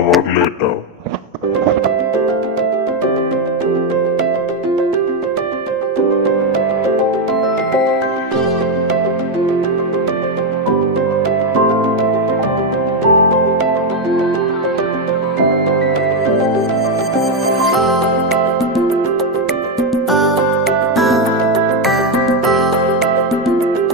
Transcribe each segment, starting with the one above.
our.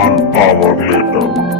One hour later.